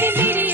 मेरी